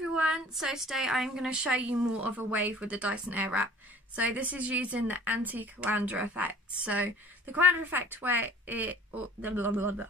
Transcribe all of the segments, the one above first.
everyone, so today I'm going to show you more of a wave with the Dyson Airwrap. So this is using the anti-coanda effect. So the coanda effect where it blah, blah, blah,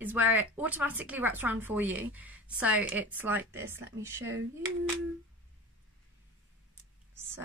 is where it automatically wraps around for you. So it's like this, let me show you. So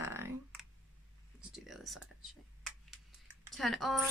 let's do the other side actually. Turn it on,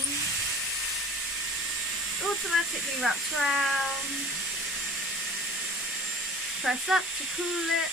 automatically wraps around press up to cool it,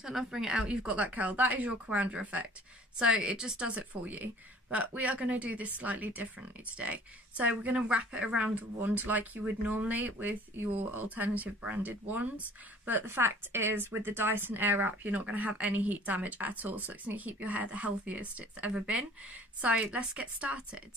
turn off, bring it out, you've got that curl. That is your coanda effect. So it just does it for you. But we are going to do this slightly differently today. So we're going to wrap it around the wand like you would normally with your alternative branded wands. But the fact is with the Dyson Airwrap you're not going to have any heat damage at all. So it's going to keep your hair the healthiest it's ever been. So let's get started.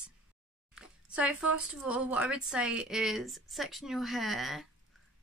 So first of all what I would say is section your hair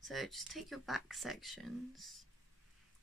so just take your back sections,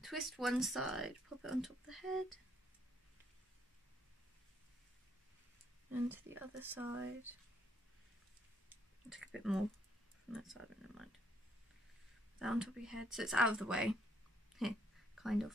twist one side, pop it on top of the head, and to the other side. I'll take a bit more from that side, but never mind. That on top of your head, so it's out of the way. Here, kind of.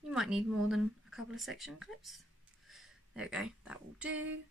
You might need more than a couple of section clips. There we go, that will do.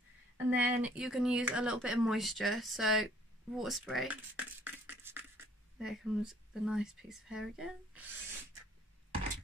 And then you're going to use a little bit of moisture, so water spray there comes the nice piece of hair again.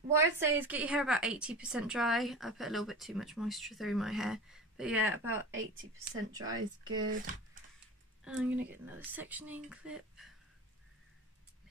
What I'd say is get your hair about 80% dry. I put a little bit too much moisture through my hair. But yeah, about 80% dry is good. And I'm going to get another sectioning clip.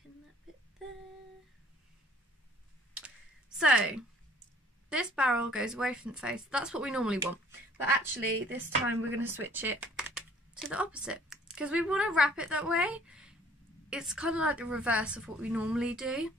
Pin that bit there. So, this barrel goes away from the face. That's what we normally want. But actually, this time we're going to switch it to the opposite. Because we want to wrap it that way it's kind of like the reverse of what we normally do.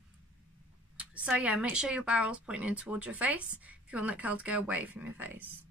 So yeah, make sure your barrel's pointing towards your face if you want that curl to go away from your face.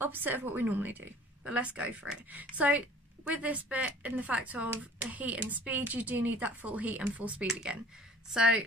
Opposite of what we normally do, but let's go for it. So with this bit, in the fact of the heat and speed, you do need that full heat and full speed again. So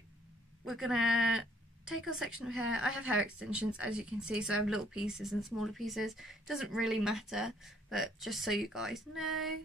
we're gonna take our section of hair. I have hair extensions, as you can see, so I have little pieces and smaller pieces. Doesn't really matter, but just so you guys know.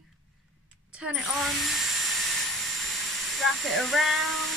Turn it on wrap it around.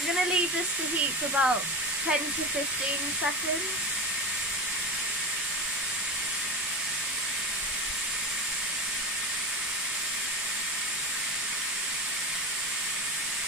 I'm going to leave this to heat for about 10 to 15 seconds.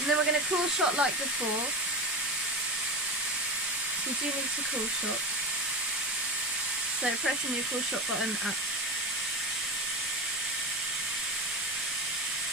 And then we're going to cool shot like before. We do need to cool shot. So pressing your cool shot button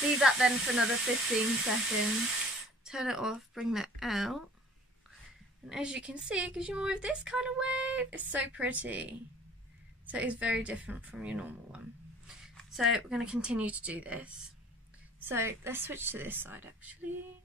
Leave that then for another 15 seconds. Turn it off, bring that out. And as you can see, gives you more of this kind of wave. It's so pretty. So it is very different from your normal one. So we're going to continue to do this. So let's switch to this side actually.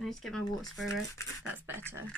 I need to get my water spray right. That's better.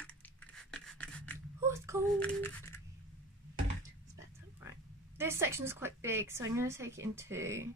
Cold. It's better, right. This section is quite big, so I'm going to take it in two.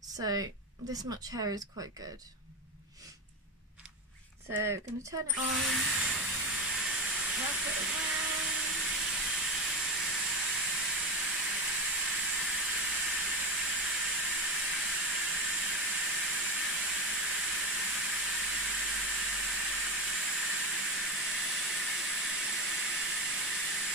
So this much hair is quite good. So I'm going to turn it on.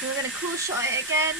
We're going to cool shot it again.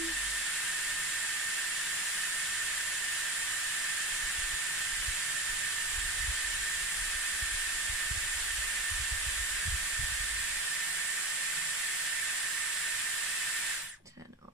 Turn off.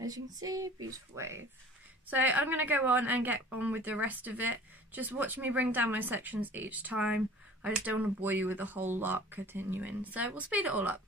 As you can see, beautiful wave. So I'm going to go on and get on with the rest of it. Just watch me bring down my sections each time. I just don't want to bore you with a whole lot continuing. So we'll speed it all up.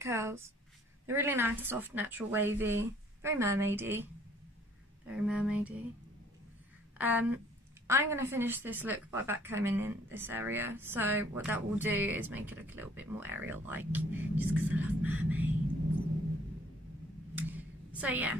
Curls. They're really nice, soft, natural, wavy, very mermaidy. Very mermaidy. Um, I'm going to finish this look by backcombing in this area. So what that will do is make it look a little bit more Ariel-like, just because I love mermaids. So yeah,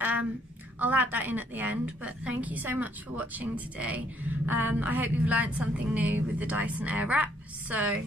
um, I'll add that in at the end, but thank you so much for watching today. Um, I hope you've learned something new with the Dyson Airwrap. So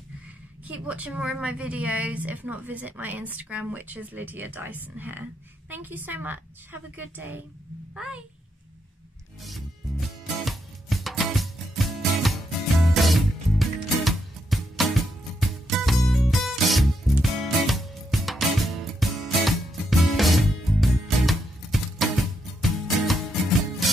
keep watching more of my videos. If not, visit my Instagram, which is Lydia Dyson Hair. Thank you so much. Have a good day. Bye.